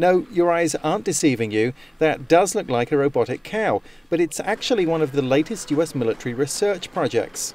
No, your eyes aren't deceiving you. That does look like a robotic cow, but it's actually one of the latest US military research projects.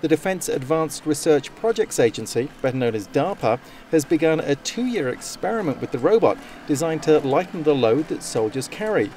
The Defense Advanced Research Projects Agency, better known as DARPA, has begun a two year experiment with the robot designed to lighten the load that soldiers carry.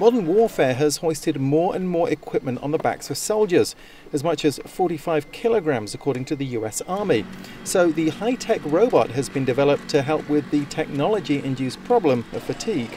Modern warfare has hoisted more and more equipment on the backs of soldiers, as much as 45 kilograms according to the US Army. So the high tech robot has been developed to help with the technology induced problem of fatigue.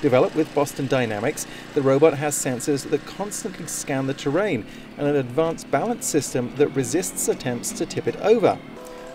Developed with Boston Dynamics, the robot has sensors that constantly scan the terrain and an advanced balance system that resists attempts to tip it over.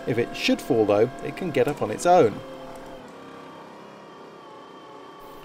If it should fall, though, it can get up on its own.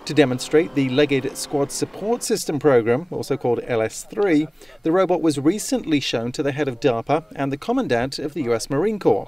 To demonstrate the Legged Squad Support System program, also called LS3, the robot was recently shown to the head of DARPA and the Commandant of the US Marine Corps.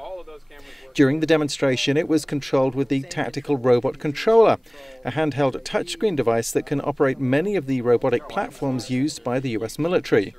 During the demonstration, it was controlled with the Tactical Robot Controller, a handheld touchscreen device that can operate many of the robotic platforms used by the US military.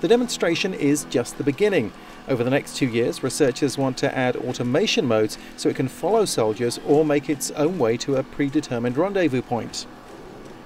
The demonstration is just the beginning. Over the next two years, researchers want to add automation modes so it can follow soldiers or make its own way to a predetermined rendezvous point.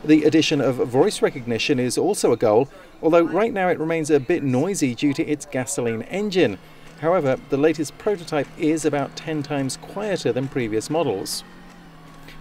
The addition of voice recognition is also a goal, although right now it remains a bit noisy due to its gasoline engine. However, the latest prototype is about 10 times quieter than previous models.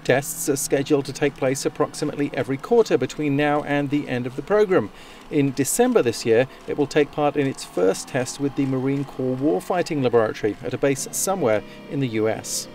Tests are scheduled to take place approximately every quarter between now and the end of the program. In December this year, it will take part in its first test with the Marine Corps Warfighting Laboratory at a base somewhere in the US.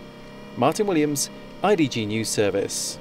Martin Williams, IDG News Service.